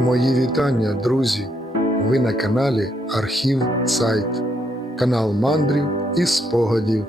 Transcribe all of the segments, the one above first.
Мої вітання, друзі! Ви на каналі Архів Сайт, канал мандрів і спогадів.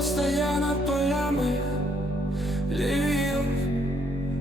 Встає над полями, Львів,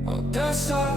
Одеса,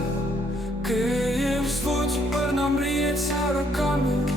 Київ звуть, мирно мріється роками,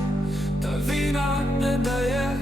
та війна не дає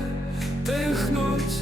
дихнуть,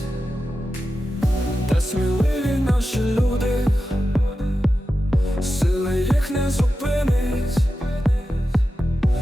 та сміливі наші люди, сили їх не зупинить.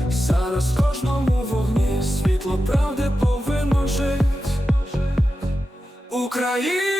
Зараз кожному вогні світло правди повинно жить. Україна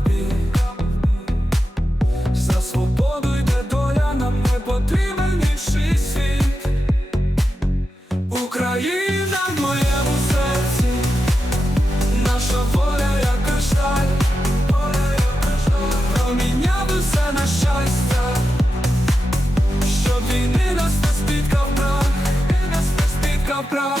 прах.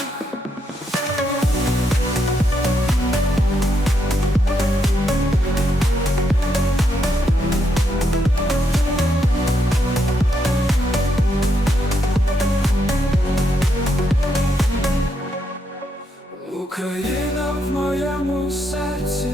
Україна в моєму серці,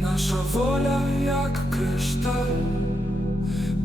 наша воля, як кришталь,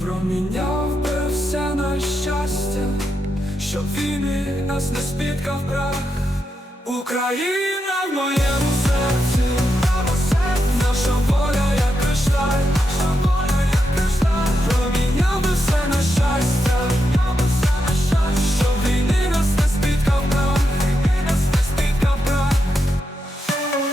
проміняв би все на щастя, щоб війни нас не спів. Україна в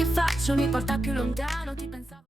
che faccio mi porta più lontano.